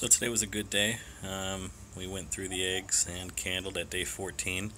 So today was a good day. Um, we went through the eggs and candled at day 14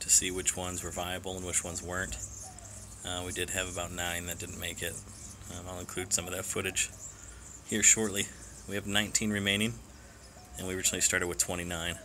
to see which ones were viable and which ones weren't. Uh, we did have about nine that didn't make it. Um, I'll include some of that footage here shortly. We have 19 remaining, and we originally started with 29.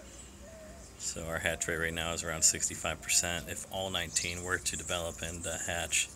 So our hatch rate right now is around 65% if all 19 were to develop and uh, hatch.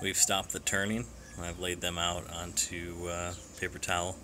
We've stopped the turning. I've laid them out onto uh, paper towel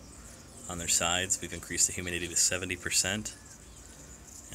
on their sides. We've increased the humidity to 70%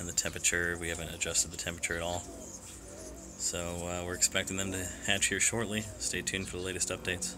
and the temperature, we haven't adjusted the temperature at all. So uh, we're expecting them to hatch here shortly. Stay tuned for the latest updates.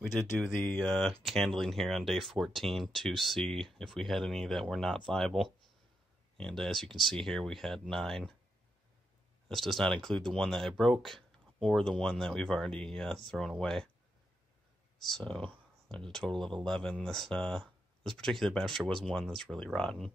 We did do the uh, candling here on day 14 to see if we had any that were not viable. And as you can see here, we had nine. This does not include the one that I broke or the one that we've already uh, thrown away. So there's a total of 11. This uh, this particular batch was one that's really rotten,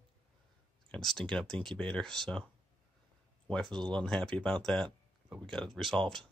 kind of stinking up the incubator. So, wife was a little unhappy about that, but we got it resolved.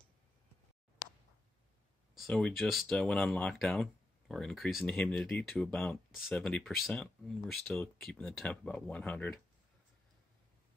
So we just uh, went on lockdown. We're increasing the humidity to about 70%. We're still keeping the temp about 100.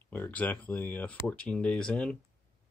We're exactly uh, 14 days in.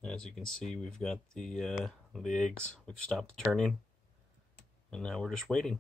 As you can see, we've got the uh, the eggs. We've stopped turning and now we're just waiting.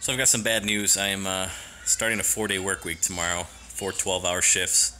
So I've got some bad news. I am uh, starting a four-day work week tomorrow, four 12-hour shifts.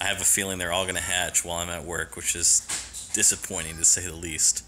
I have a feeling they're all going to hatch while I'm at work, which is disappointing to say the least.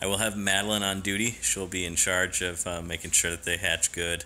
I will have Madeline on duty. She'll be in charge of uh, making sure that they hatch good.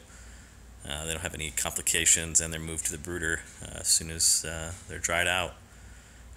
Uh, they don't have any complications, and they're moved to the brooder uh, as soon as uh, they're dried out.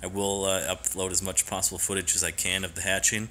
I will uh, upload as much possible footage as I can of the hatching.